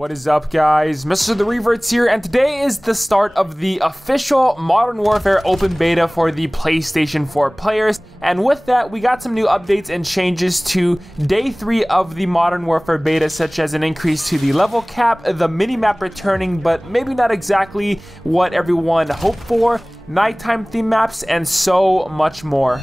What is up guys, Mr. The Revertz here, and today is the start of the official Modern Warfare open beta for the PlayStation 4 players, and with that we got some new updates and changes to day 3 of the Modern Warfare beta such as an increase to the level cap, the minimap returning but maybe not exactly what everyone hoped for, nighttime theme maps, and so much more.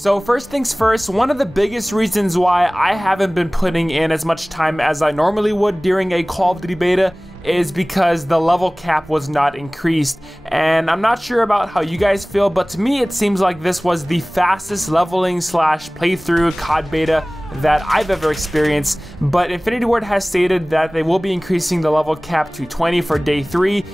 So first things first, one of the biggest reasons why I haven't been putting in as much time as I normally would during a Call of Duty beta is because the level cap was not increased. And I'm not sure about how you guys feel, but to me it seems like this was the fastest leveling slash playthrough COD beta that I've ever experienced, but Infinity Ward has stated that they will be increasing the level cap to 20 for day 3,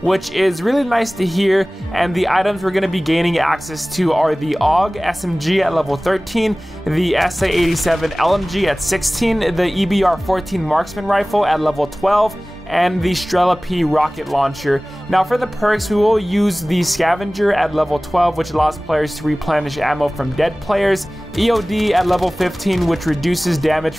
which is really nice to hear, and the items we're going to be gaining access to are the AUG SMG at level 13, the SA-87 LMG at 16, the EBR-14 Marksman Rifle at level 12, and the Strela P rocket launcher. Now for the perks, we will use the Scavenger at level 12, which allows players to replenish ammo from dead players, EOD at level 15, which reduces damage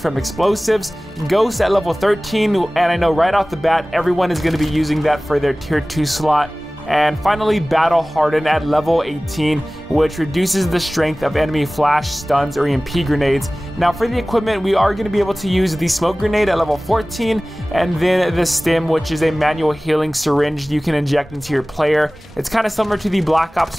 from explosives, Ghost at level 13, and I know right off the bat, everyone is going to be using that for their tier 2 slot. And finally, Battle Harden at level 18, which reduces the strength of enemy flash, stuns, or EMP grenades. Now for the equipment, we are going to be able to use the smoke grenade at level 14, and then the stim, which is a manual healing syringe you can inject into your player. It's kind of similar to the Black Ops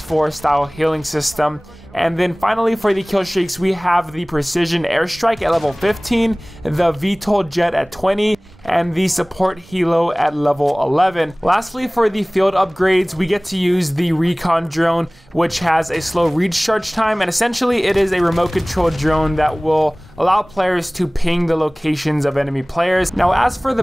4 style healing system. And then finally for the kill streaks, we have the Precision Airstrike at level 15, the VTOL Jet at 20, and the support helo at level 11. Lastly, for the field upgrades, we get to use the recon drone, which has a slow recharge time, and essentially it is a remote control drone that will allow players to ping the locations of enemy players. Now, as for the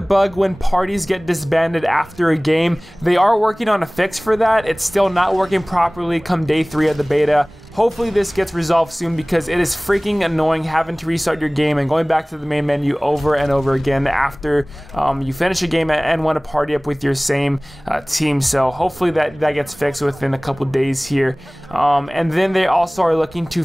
bug when parties get disbanded after a game, they are working on a fix for that. It's still not working properly come day three of the beta. Hopefully this gets resolved soon because it is freaking annoying having to restart your game and going back to the main menu over and over again after um, you finish a game and want to party up with your same uh, team. So hopefully that, that gets fixed within a couple days here. Um, and then they also are looking to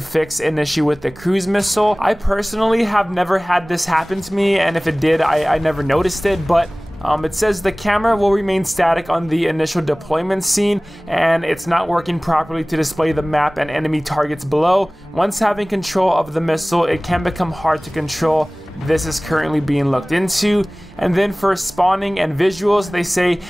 fix an issue with the cruise missile. I personally have never had this happen to me and if it did, I, I never noticed it, but um, it says the camera will remain static on the initial deployment scene and it's not working properly to display the map and enemy targets below. Once having control of the missile, it can become hard to control this is currently being looked into. And then for spawning and visuals, they say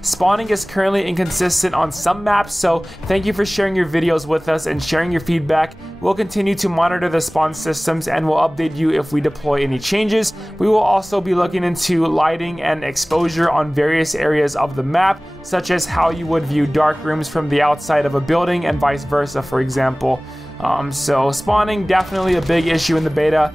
spawning is currently inconsistent on some maps, so thank you for sharing your videos with us and sharing your feedback. We'll continue to monitor the spawn systems and we'll update you if we deploy any changes. We will also be looking into lighting and exposure on various areas of the map, such as how you would view dark rooms from the outside of a building and vice versa, for example. Um, so spawning definitely a big issue in the beta.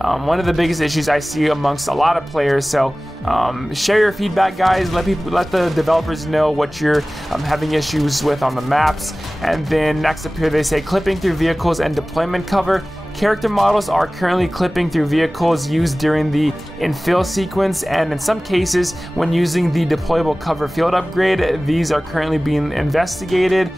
Um, one of the biggest issues I see amongst a lot of players. So um, share your feedback, guys. Let people, let the developers know what you're um, having issues with on the maps. And then next up here, they say clipping through vehicles and deployment cover. Character models are currently clipping through vehicles used during the infill sequence, and in some cases, when using the deployable cover field upgrade, these are currently being investigated.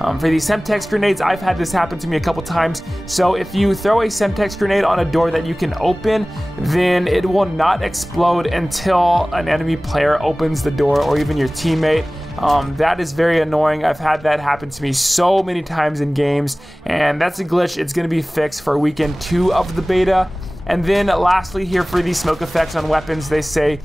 Um, for these Semtex grenades, I've had this happen to me a couple times. So if you throw a Semtex grenade on a door that you can open, then it will not explode until an enemy player opens the door or even your teammate. Um, that is very annoying. I've had that happen to me so many times in games, and that's a glitch. It's going to be fixed for weekend two of the beta. And then lastly here for the smoke effects on weapons, they say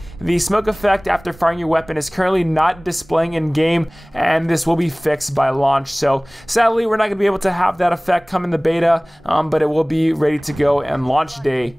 the smoke effect after firing your weapon is currently not displaying in game and this will be fixed by launch. So sadly, we're not gonna be able to have that effect come in the beta, um, but it will be ready to go and launch day.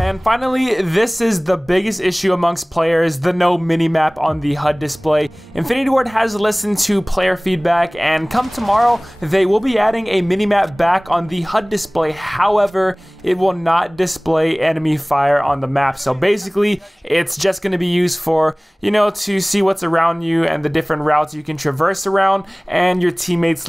And finally, this is the biggest issue amongst players, the no minimap on the HUD display. Infinity Ward has listened to player feedback and come tomorrow, they will be adding a minimap back on the HUD display. However, it will not display enemy fire on the map. So basically, it's just going to be used for, you know, to see what's around you and the different routes you can traverse around and your teammates'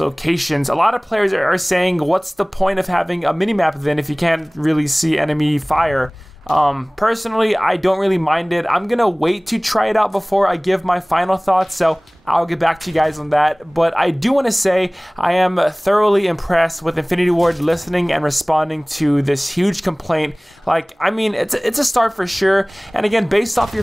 locations. A lot of players are saying, what's the point of having a minimap then if you can't really see enemy fire? Um, personally, I don't really mind it. I'm gonna wait to try it out before I give my final thoughts, so I'll get back to you guys on that. But I do want to say I am thoroughly impressed with Infinity Ward listening and responding to this huge complaint. Like, I mean, it's a, it's a start for sure. And again, based off your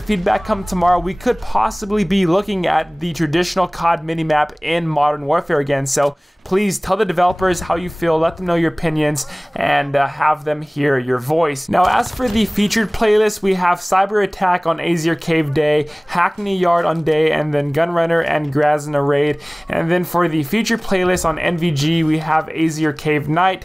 feedback come tomorrow, we could possibly be looking at the traditional COD minimap in Modern Warfare again. So please tell the developers how you feel, let them know your opinions, and uh, have them hear your voice. Now, as for the featured playlist, we have Cyber Attack on Azir Cave Day, Hackney Yard on Day, and then Gunrunner and Grazna Raid. And then for the featured playlist on NVG, we have Azir Cave Night,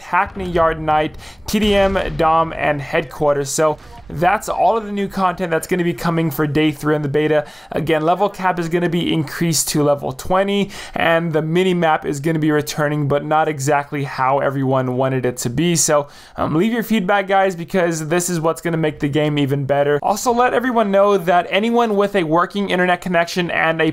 Hackney Yard Night, TDM, Dom, and Headquarters. So that's all of the new content that's going to be coming for day three in the beta. Again, level cap is going to be increased to level 20, and the mini map is going to be returning, but not exactly how everyone wanted it to be. So um, leave your feedback, guys, because this is what's going to make the game even better. Also, let everyone know that anyone with a working internet connection and a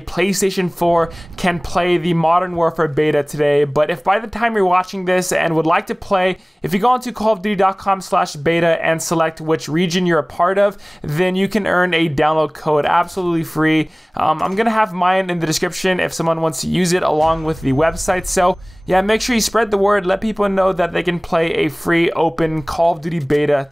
PlayStation 4 can play the Modern Warfare beta today. But if by the time you're watching this and would like to play, if you go onto callofduty.com slash beta and select which region you're a part of, then you can earn a download code absolutely free. Um, I'm to have mine in the description if someone wants to use it along with the website. So, yeah, make sure you spread the word. Let people know that they can play a free open Call of Duty beta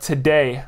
today.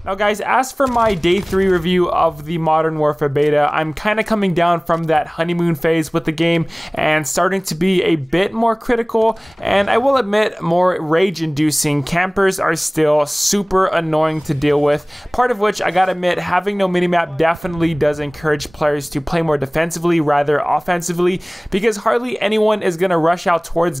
Now guys, as for my day 3 review of the Modern Warfare beta, I'm kind of coming down from that honeymoon phase with the game and starting to be a bit more critical. And I will admit more rage inducing. Campers are still super annoying to deal with, part of which I gotta admit having no minimap definitely does encourage players to play more defensively rather offensively because hardly anyone is gonna rush out towards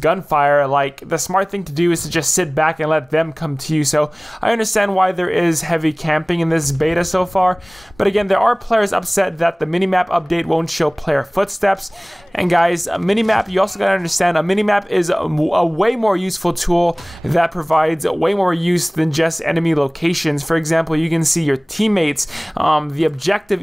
gunfire. Like the smart thing to do is to just sit back and let them come to you. So I understand why there is heavy camping in this beta so far. But again, there are players upset that the minimap update won't show player footsteps. And guys, a minimap, you also gotta understand, a minimap is a, a way more useful tool that provides way more use than just enemy locations. For example, you can see your teammates, um, the objective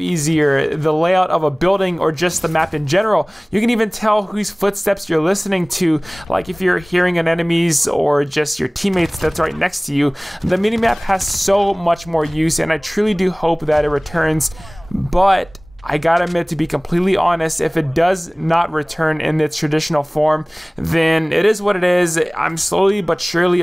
easier, the layout of a building, or just the map in general. You can even tell whose footsteps you're listening to, like if you're hearing an enemy's or just your teammates that's right next to you. The minimap has so much more use, and I truly do hope that it returns. But I gotta admit, to be completely honest, if it does not return in its traditional form, then it is what it is. I'm slowly but surely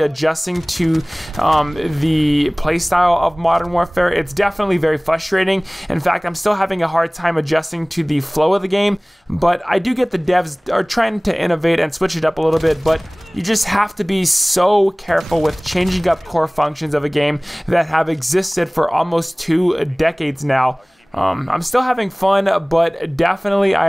adjusting to um, the playstyle of Modern Warfare. It's definitely very frustrating. In fact, I'm still having a hard time adjusting to the flow of the game, but I do get the devs are trying to innovate and switch it up a little bit, but you just have to be so careful with changing up core functions of a game that have existed for almost two decades now. Um, I'm still having fun, but definitely I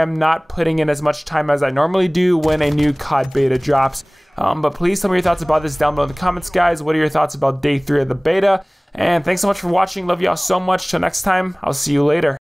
am not putting in as much time as I normally do when a new COD beta drops. Um, but please tell me your thoughts about this down below in the comments, guys. What are your thoughts about day three of the beta? And thanks so much for watching. Love y'all so much. Till next time, I'll see you later.